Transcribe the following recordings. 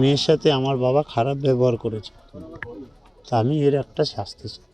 মেয়ের সাথে আমার বাবা খারাপ ব্যবহার করেছে। তা আমি এর একটা শাস্তি চাই।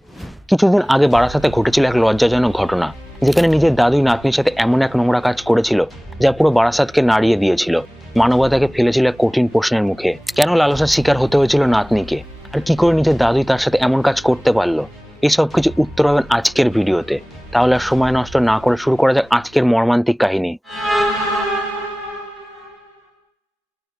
কিছুদিন আগে বারাসাতে ঘটেছিল এক লজ্জাজনক ঘটনা, যেখানে নিজের দাদুই নাতনির সাথে এমন এক নোংরা কাজ করেছিল, যা পুরো বারাসাতকে নাড়িয়ে দিয়েছিল। মানবতাকে ফেলেছিল এক কঠিন প্রশ্নের মুখে। কেন লালসার শিকার হতে হয়েছিল নাতনিকে? আর কি করে নিজের দাদুই তার সাথে এমন কাজ করতে পারল? এই সব কিছু উত্তর হবেন আজকের ভিডিওতে। তাহলে আর সময় নষ্ট না করে শুরু করা যাক আজকের মর্মান্তিক কাহিনী।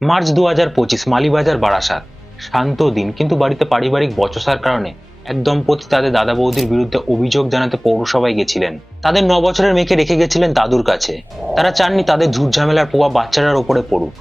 মার্চ দু হাজার পঁচিশ, মালিবাজার, বারাসাত। শান্ত দিন, কিন্তু বাড়িতে পারিবারিক বচসার কারণে এক দম্পতি তাদের দাদা বৌদির বিরুদ্ধে অভিযোগ জানাতে পৌরসভায় গেছিলেন। তাদের ন বছরের মেয়েকে রেখে গেছিলেন দাদুর কাছে। তারা চাননি তাদের ঝুট ঝামেলার প্রভাব বাচ্চাটার ওপরে পড়ুক।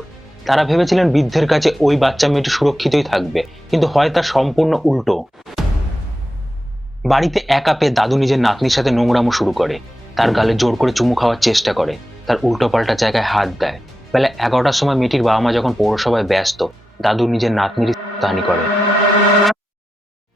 তারা ভেবেছিলেন বৃদ্ধের কাছে ওই বাচ্চা মেয়েটি সুরক্ষিতই থাকবে, কিন্তু হয় তার সম্পূর্ণ উল্টো। বাড়িতে একা পেয়ে দাদু নিজের নাতনির সাথে নোংরামো শুরু করে। তার গালে জোর করে চুমু খাওয়ার চেষ্টা করে। তার উল্টোপাল্টা জায়গায় হাত দেয়। বেলা এগারোটার সময় মেয়েটির বাবা মা যখন পৌরসভায় ব্যস্ত, দাদু নিজের নাতনির তাহানি করে।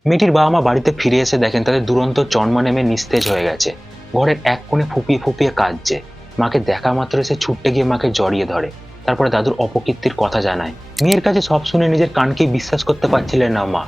মেয়েটির বাবা মা বাড়িতে ফিরে এসে দেখেন তাদের দুরন্ত জন্মা নেমে নিস্তেজ হয়ে গেছে। ঘরের এক কোণে ফুপিয়ে ফুপিয়ে কাঁদছে। মাকে দেখা মাত্র সে ছুটতে গিয়ে মাকে জড়িয়ে ধরে। তারপরে দাদুর অপকীর্তির কথা জানায়। মেয়ের কাছে সব শুনে নিজের কানকেই বিশ্বাস করতে পারছিলেন না মা।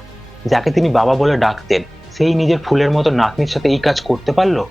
যাকে তিনি বাবা বলে ডাকতেন, সেই নিজের ফুলের মতো নাতনির সাথে এই কাজ করতে পারল?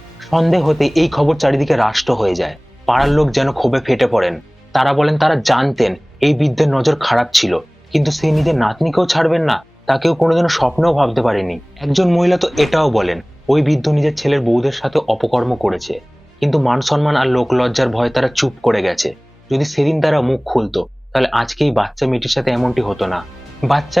সন্দেহ হতে এই খবর চারিদিকে রাষ্ট্র হয়ে যায়। পাড়ার লোক যেন ক্ষোভে ফেটে পড়েন। তারা বলেন তারা জানতেন, এই বৃদ্ধের নজর খারাপ ছিল। কিন্তু সে নিজের নাতনিকেও ছাড়বেন না, তাকেও কোনোদিনও স্বপ্নেও ভাবতে পারেনি একজন মহিলা তো এটাও বলেন, ওই বৃদ্ধ নিজের ছেলের বউদের সাথে অপকর্ম করেছে। কিন্তু মান সম্মান আর লোক লজ্জার ভয়ে তারা চুপ করে গেছে। যদি সেদিন তারা মুখ খুলতো, তাহলে আজকেই বাচ্চা মেয়েটির সাথে এমনটি হতো না। বাচ্চা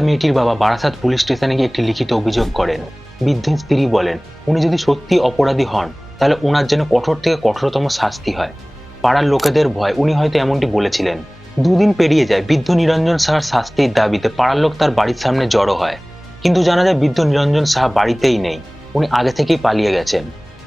মেয়েটির বাবা বারাসাত পুলিশ স্টেশনে গিয়ে একটি লিখিত অভিযোগ করেন। বৃদ্ধের স্ত্রী বলেন, উনি যদি সত্যি অপরাধী হন, তাহলে ওনার যেন কঠোর থেকে কঠোরতম শাস্তি হয়। পাড়ার লোকেদের ভয়। উনি হয়তো এমনটি বলেছিলেন। দুদিন পেরিয়ে যায়, বৃদ্ধ নিরঞ্জন সাহার শাস্তির দাবিতে পাড়ার লোক তার বাড়ির সামনে জড়ো হয়। কিন্তু জানা যায়, বৃদ্ধ নিরঞ্জন সাহা বাড়িতেই নেই। উনি আগে থেকেই পালিয়ে গেছেন।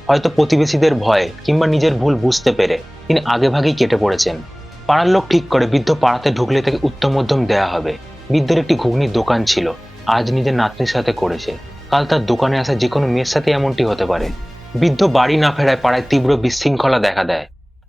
হয়তো প্রতিবেশীদের ভয়ে কিংবা নিজের ভুল বুঝতে পেরে তিনি আগেভাগেই কেটে পড়েছেন। পাড়ার লোক ঠিক করে বৃদ্ধ পাড়াতে ঢুকলে তাকে উত্তম মধ্যম দেয়া হবে। বৃদ্ধের একটি ঘুগনির দোকান ছিল। আজ নিজের নাতনির সাথে করেছে। কাল তার দোকানে আসা যে কোনো মেয়ের সাথে এমনটি হতে পারে। বৃদ্ধ বাড়ি না ফেরায় পাড়ায় তীব্র বিশৃঙ্খলা দেখা দেয়।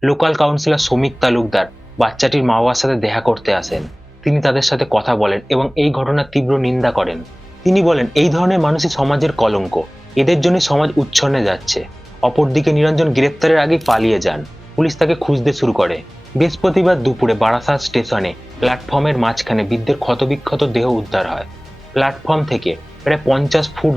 লোকাল কাউন্সিলর শ্রমিক তালুকদার বাচ্চাটির মা বাবার সাথে দেখা করতে আসেন। তিনি তাদের সাথে কথা বলেন এবং এই ঘটনার তীব্র নিন্দা করেন। তিনি বলেন, এই ধরনের মানুষই সমাজের কলঙ্ক। এদের জন্য সমাজ উচ্ছন্নে যাচ্ছে। অপরদিকে নিরঞ্জন গ্রেপ্তারের আগেই পালিয়ে যান। পুলিশ তাকে খুঁজতে শুরু করে। বৃহস্পতিবার দুপুরে বারাসাত স্টেশনে প্ল্যাটফর্মের মাঝখানে বৃদ্ধের ক্ষতবিক্ষত দেহ উদ্ধার হয়। প্ল্যাটফর্ম থেকে প্রায় পঞ্চাশ ফুট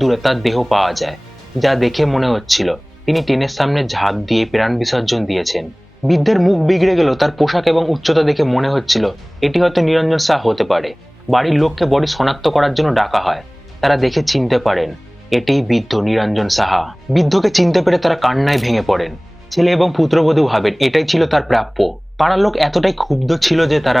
দূরে তার দেহ পাওয়া যায়, যা দেখে মনে হচ্ছিল তিনি ট্রেনের সামনে ঝাঁপ দিয়ে প্রাণ বিসর্জন দিয়েছেন। বৃদ্ধের মুখ বিগড়ে গেল, তার পোশাক এবং উচ্চতা দেখে মনে হচ্ছিল, এটি হয়তো নিরঞ্জন শাহ হতে পারে। বাড়ির লোককে বডি শনাক্ত করার জন্য ডাকা হয়। তারা দেখে চিনতে পারেন, এটিই বৃদ্ধ নিরঞ্জন সাহা বৃদ্ধকে চিনতে পেরে তারা কান্নায় ভেঙে পড়েন। ছেলে এবং পুত্রবধূ ভাবেন, এটাই ছিল তার প্রাপ্য। পাড়ার লোক এতটাই ক্ষুব্ধ ছিল যে তারা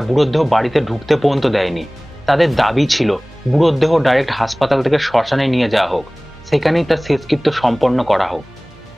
বুড়োর দেহ বাড়িতে ঢুকতে পর্যন্ত দেয়নি। তাদের দাবি ছিল বুড়োর দেহ ডাইরেক্ট হাসপাতাল থেকে শ্মশানে নিয়ে যাওয়া হোক। সেখানেই তার শেষকৃত্য সম্পন্ন করা হোক।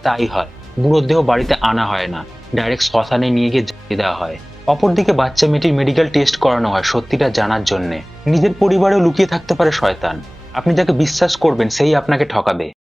তাই হয়। বুড়োর দেহ বাড়িতে আনা হয় না। ডাইরেক্ট শ্মশানে নিয়ে গিয়ে জ্বালিয়ে দেওয়া হয়। অপরদিকে বাচ্চা মেয়েটির মেডিকেল টেস্ট করানো হয় সত্যিটা জানার জন্য। নিজের পরিবারেও লুকিয়ে থাকতে পারে শয়তান। আপনি যাকে বিশ্বাস করবেন, সেই আপনাকে ঠকাবে।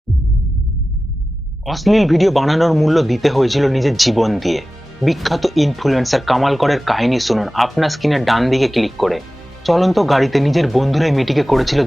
অশ্লীল ভিডিও বানানোর মূল্য দিতে হয়েছিল নিজের জীবন দিয়ে। বিখ্যাত ইনফ্লুয়েন্সার কামাল করের কাহিনী শুনুন। আপনার স্ক্রিনের ডান দিকে ক্লিক করে। চলন্ত গাড়িতে নিজের বন্ধুরাই মেয়েটিকে করেছিল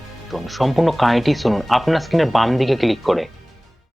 সম্পূর্ণ কাহিনীটি শুনুন। আপনার স্ক্রিনের বাম দিকে ক্লিক করে।